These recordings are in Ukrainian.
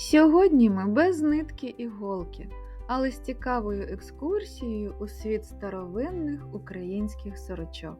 Сьогодні ми без нитки і голки, але з цікавою екскурсією у світ старовинних українських сорочок.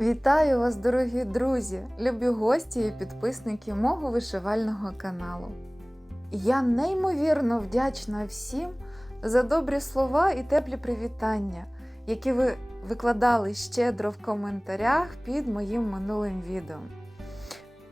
Вітаю вас, дорогі друзі, любі гості і підписники мого вишивального каналу. Я неймовірно вдячна всім за добрі слова і теплі привітання, які ви викладали щедро в коментарях під моїм минулим відео.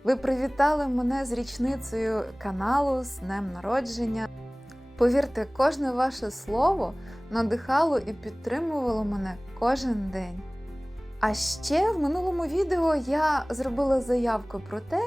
Ви привітали мене з річницею каналу, з днем народження. Повірте, кожне ваше слово надихало і підтримувало мене кожен день. А ще в минулому відео я зробила заявку про те,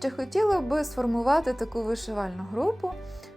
що хотіла би сформувати таку вишивальну групу,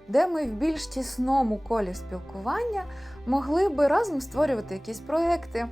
де ми в більш тісному колі спілкування могли би разом створювати якісь проекти,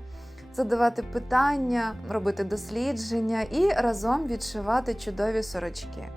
задавати питання, робити дослідження і разом відшивати чудові сорочки.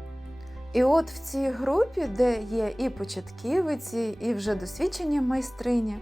І от в цій групі, де є і початківиці, і вже досвідчені майстрині,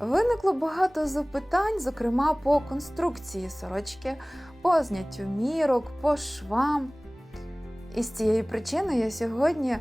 Виникло багато запитань, зокрема по конструкції сорочки, по зняттю мірок, по швам. І з цієї причини я сьогодні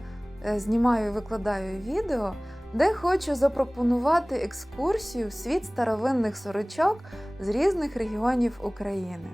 е, знімаю і викладаю відео, де хочу запропонувати екскурсію в світ старовинних сорочок з різних регіонів України.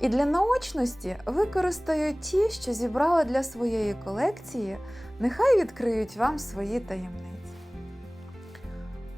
І для наочності використаю ті, що зібрала для своєї колекції, нехай відкриють вам свої таємниці.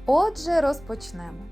Отже, розпочнемо.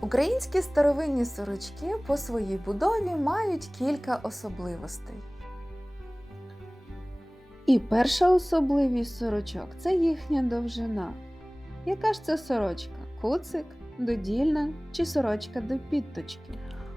Українські старовинні сорочки по своїй будові мають кілька особливостей. І перша особливість сорочок це їхня довжина. Яка ж це сорочка? Куцик, додільна чи сорочка до підточки?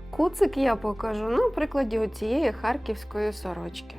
Куцик я покажу на прикладі оцієї харківської сорочки.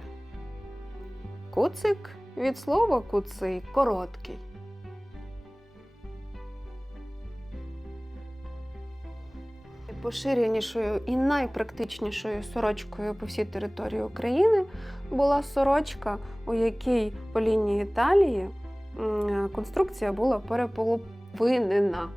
Куцик від слова куций короткий. Поширенішою і найпрактичнішою сорочкою по всій території України була сорочка, у якій по лінії талії конструкція була переполовинена.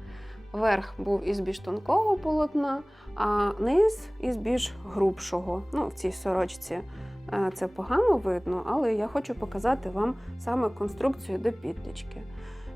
Верх був із більш тонкого полотна, а низ із більш грубшого. Ну, в цій сорочці е, це погано видно, але я хочу показати вам саме конструкцію до підтички.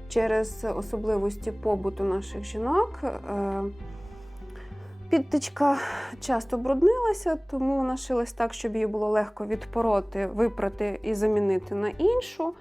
Через особливості побуту наших жінок. Підтичка часто бруднилася, тому вона шилась так, щоб її було легко відпороти, випрати і замінити на іншу,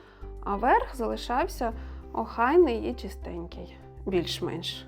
а верх залишався охайний і чистенький, більш-менш.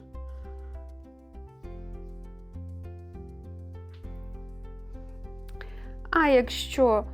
А якщо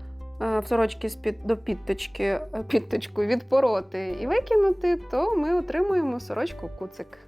е, в сорочки до підточки е, підточку відпороти і викинути, то ми отримуємо сорочку куцик.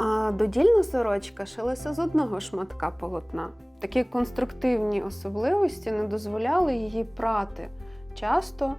А додільна сорочка шилася з одного шматка полотна. Такі конструктивні особливості не дозволяли її прати. Часто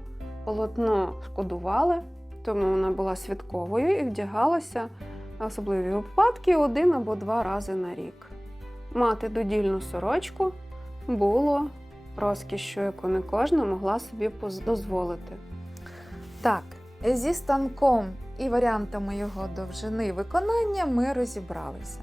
полотно шкодували, тому вона була святковою і вдягалася на особливі випадки один або два рази на рік. Мати додільну сорочку було розкішшю, яку не кожна могла собі дозволити. Так, зі станком і варіантами його довжини виконання ми розібралися.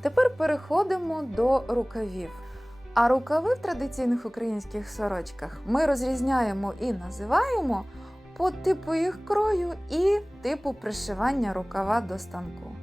Тепер переходимо до рукавів. А рукави в традиційних українських сорочках ми розрізняємо і називаємо по типу їх крою і типу пришивання рукава до станку.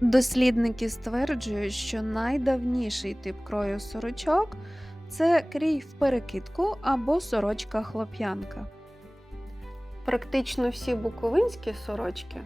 Дослідники стверджують, що найдавніший тип крою сорочок це крій в перекидку або сорочка хлоп'янка. Практично всі буковинські сорочки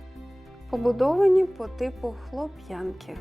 побудовані по типу хлоп'янки.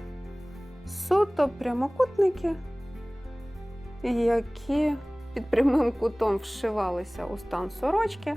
Суто прямокутники, які під прямим кутом вшивалися у стан сорочки.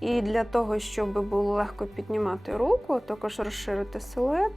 І для того, щоб було легко піднімати руку, також розширити силует,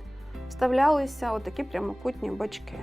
вставлялися отакі прямокутні бочки.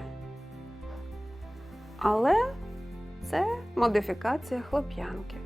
Але це модифікація хлоп'янки.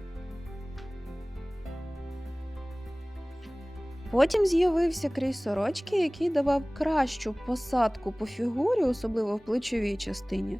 Потім з'явився крій сорочки, який давав кращу посадку по фігурі, особливо в плечовій частині,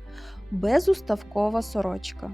безуставкова сорочка.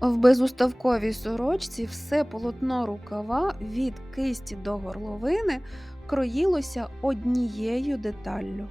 В безуставковій сорочці все полотно рукава від кисті до горловини кроїлося однією деталлю.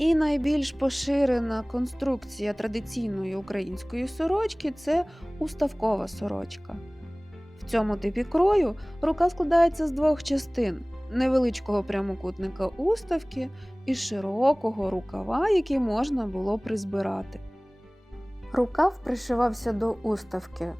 І найбільш поширена конструкція традиційної української сорочки це уставкова сорочка. В цьому типі крою рука складається з двох частин: невеличкого прямокутника уставки і широкого рукава, який можна було призбирати. Рукав пришивався до уставки е,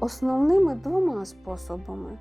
основними двома способами: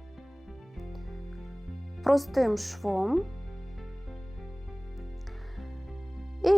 простим швом.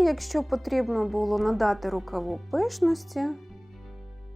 Якщо потрібно було надати рукаву пишності,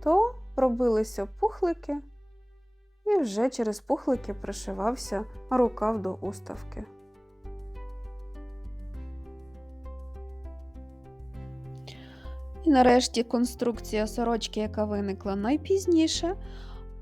то робилися пухлики, і вже через пухлики пришивався рукав до уставки. І нарешті конструкція сорочки, яка виникла найпізніше,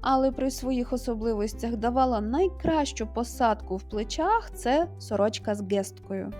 але при своїх особливостях давала найкращу посадку в плечах, це сорочка з гесткою.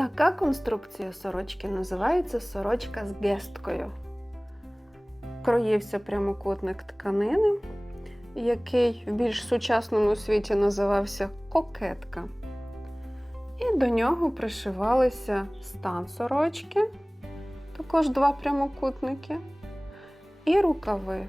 Така конструкція сорочки називається сорочка з гесткою. Кроївся прямокутник тканини, який в більш сучасному світі називався кокетка. І до нього пришивалися стан сорочки, також два прямокутники, і рукави.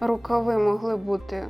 Рукави могли бути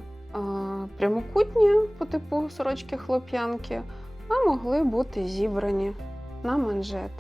прямокутні по типу сорочки хлоп'янки, а могли бути зібрані на манжет,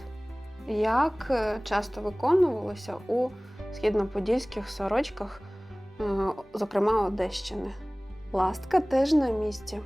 як е, часто виконувалося у східноподільських сорочках, е, зокрема Одещини. Ластка теж на місці.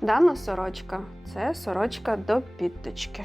Дана сорочка це сорочка до підточки.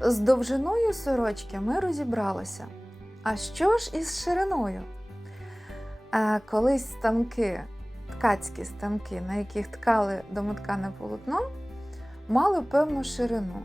З довжиною сорочки ми розібралися. А що ж із шириною? Колись станки, ткацькі станки, на яких ткали домоткане полотно, мали певну ширину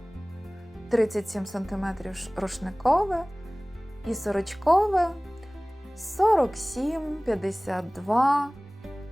37 см рушникове і сорочкове 47-52,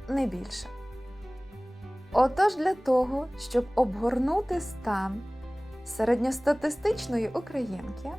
не більше. Отож, для того, щоб обгорнути стан середньостатистичної українки,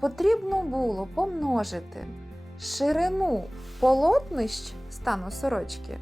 потрібно було помножити ширину полотнищ стану сорочки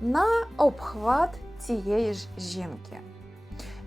на обхват цієї ж жінки.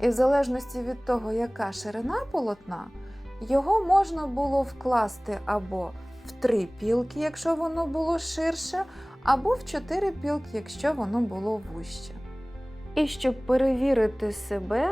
І в залежності від того, яка ширина полотна, його можна було вкласти або в три пілки, якщо воно було ширше, або в чотири пілки, якщо воно було вужче. І щоб перевірити себе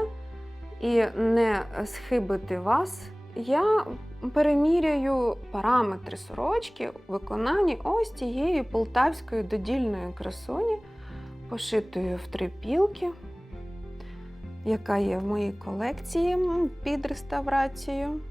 і не схибити вас, я переміряю параметри сорочки у виконанні ось цієї полтавської додільної красуні, пошитої в три пілки, яка є в моїй колекції під реставрацію.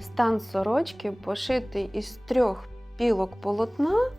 Стан сорочки пошитий із трьох пілок полотна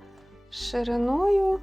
шириною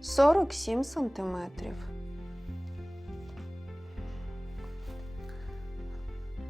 47 сантиметрів.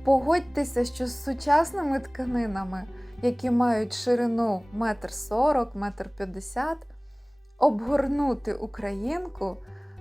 Погодьтеся, що з сучасними тканинами, які мають ширину 1,40 м, 1,50 м, обгорнути українку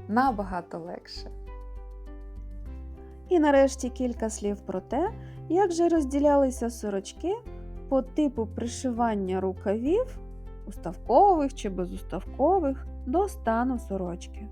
набагато легше. І нарешті кілька слів про те, як же розділялися сорочки по типу пришивання рукавів, уставкових чи безуставкових, до стану сорочки.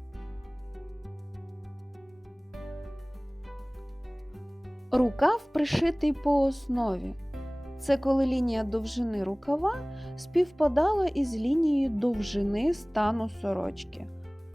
Рукав пришитий по основі. Це коли лінія довжини рукава співпадала із лінією довжини стану сорочки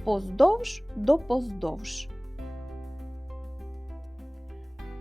поздовж до поздовж.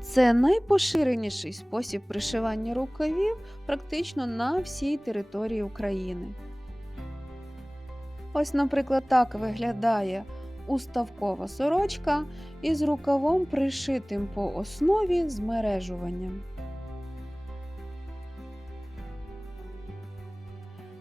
Це найпоширеніший спосіб пришивання рукавів практично на всій території України. Ось, наприклад, так виглядає уставкова сорочка із рукавом пришитим по основі з мережуванням.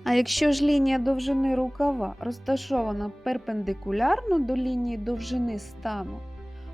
А якщо ж лінія довжини рукава розташована перпендикулярно до лінії довжини стану,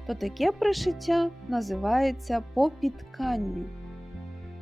то таке пришиття називається попітканню.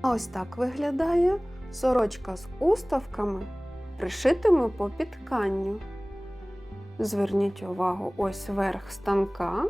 Ось так виглядає Сорочка з уставками пришитими по підтканню. Зверніть увагу, ось верх станка,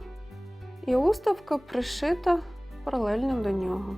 і уставка пришита паралельно до нього.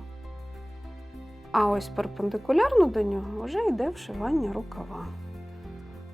А ось перпендикулярно до нього вже йде вшивання рукава.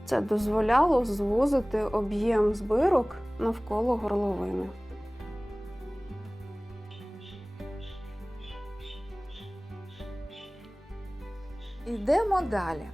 Це дозволяло звузити об'єм збирок навколо горловини. Йдемо далі.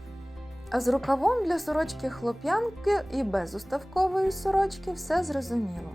А з рукавом для сорочки хлоп'янки і без уставкової сорочки все зрозуміло.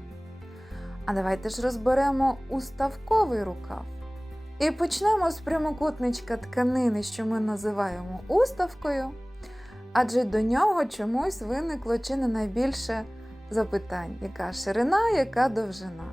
А давайте ж розберемо уставковий рукав. І почнемо з прямокутничка тканини, що ми називаємо уставкою, адже до нього чомусь виникло чи не найбільше запитань, яка ширина, яка довжина.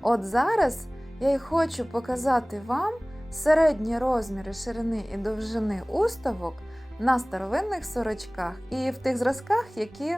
От зараз я й хочу показати вам середні розміри ширини і довжини уставок на старовинних сорочках і в тих зразках, які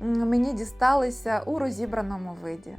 мені дісталися у розібраному виді.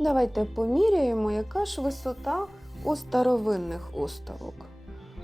Давайте поміряємо, яка ж висота у старовинних уставок.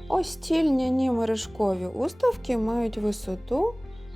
Ось ці льняні мережкові уставки мають висоту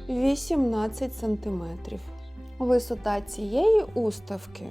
18 см. Висота цієї уставки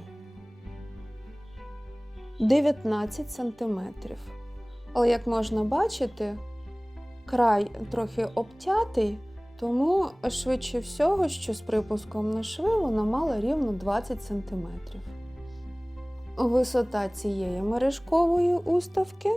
19 см. Але як можна бачити, край трохи обтятий, тому швидше всього, що з припуском на шви вона мала рівно 20 см. Висота цієї мережкової уставки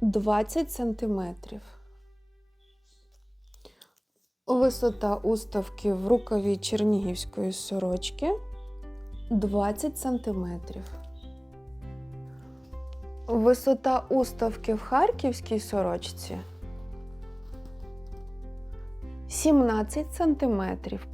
20 см. Висота уставки в рукаві чернігівської сорочки 20 см. Висота уставки в харківській сорочці 17 см.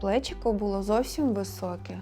Плечико було зовсім високе.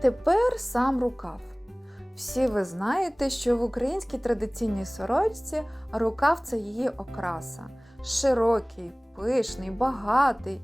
Тепер сам рукав. Всі ви знаєте, що в українській традиційній сорочці рукав це її окраса. Широкий, пишний, багатий.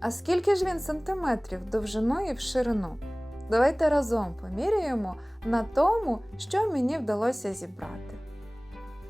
А скільки ж він сантиметрів довжиною і в ширину? Давайте разом поміряємо на тому, що мені вдалося зібрати.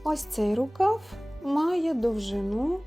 Ось цей рукав має довжину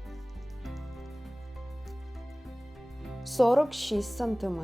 46 см.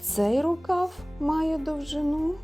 Цей рукав має довжину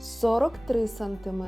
43 см.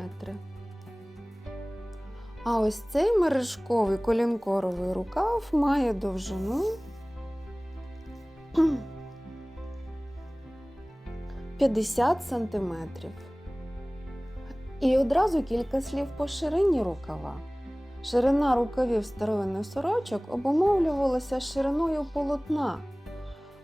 А ось цей мережковий колінкоровий рукав має довжину 50 см. І одразу кілька слів по ширині рукава. Ширина рукавів старовинних сорочок обумовлювалася шириною полотна,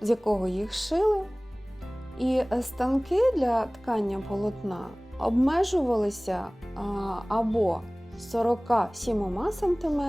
з якого їх шили, і станки для ткання полотна обмежувалися або 47 см,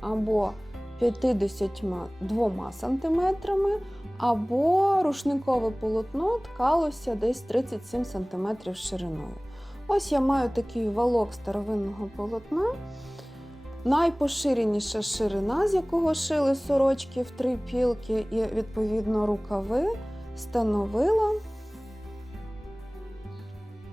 або 52 см, або рушникове полотно ткалося десь 37 см шириною. Ось я маю такий валок старовинного полотна. Найпоширеніша ширина, з якого шили сорочки в три пілки, і відповідно рукави, становила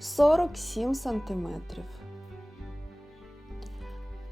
47 см.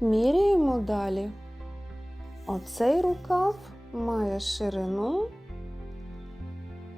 Міряємо далі. Оцей рукав має ширину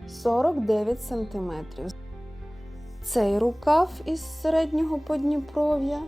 49 см. Цей рукав із середнього Подніпров'я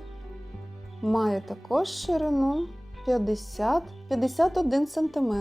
має також ширину 50, 51 см.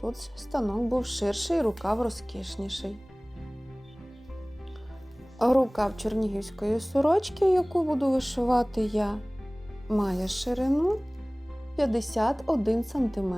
Тут станок був ширший, рукав розкішніший. Рукав чернігівської сорочки, яку буду вишивати я, має ширину 51 см.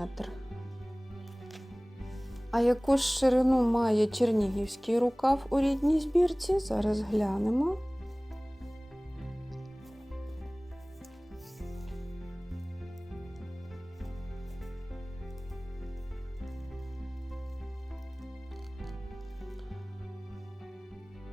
А яку ж ширину має чернігівський рукав у рідній збірці? Зараз глянемо.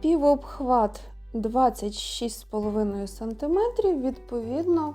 Півобхват 26,5 см, відповідно,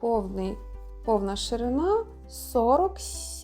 повний, повна ширина 40,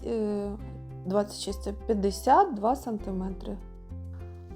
е, 26 це 52 см.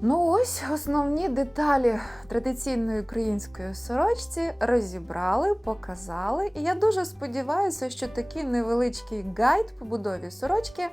Ну ось основні деталі традиційної української сорочці розібрали, показали. І я дуже сподіваюся, що такий невеличкий гайд по будові сорочки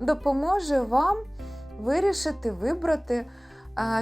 допоможе вам вирішити, вибрати,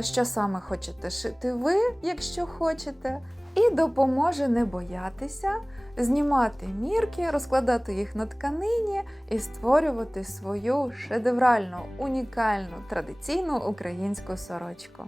що саме хочете шити ви, якщо хочете, і допоможе не боятися, знімати мірки, розкладати їх на тканині і створювати свою шедевральну, унікальну, традиційну українську сорочку.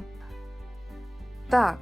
Так,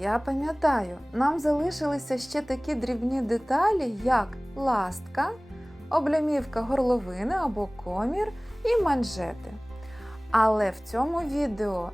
я пам'ятаю, нам залишилися ще такі дрібні деталі, як ластка, облямівка горловини або комір і манжети. Але в цьому відео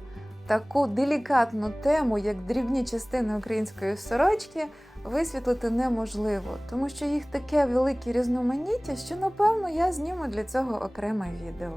таку делікатну тему, як дрібні частини української сорочки, висвітлити неможливо, тому що їх таке велике різноманіття, що напевно я зніму для цього окреме відео.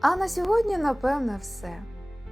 А на сьогодні, напевне, все.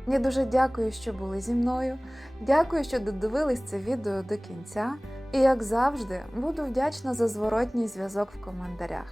Я дуже дякую, що були зі мною. Дякую, що додивились це відео до кінця. І, як завжди, буду вдячна за зворотній зв'язок в коментарях.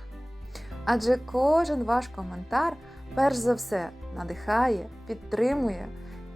Адже кожен ваш коментар, перш за все, надихає, підтримує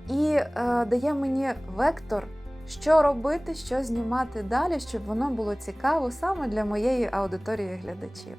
і е, дає мені вектор, що робити, що знімати далі, щоб воно було цікаво саме для моєї аудиторії глядачів.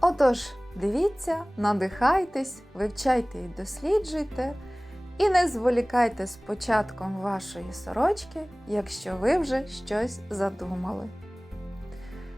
Отож, дивіться, надихайтесь, вивчайте і досліджуйте, і не зволікайте з початком вашої сорочки, якщо ви вже щось задумали.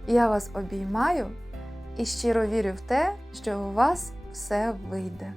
Я вас обіймаю і щиро вірю в те, що у вас все вийде.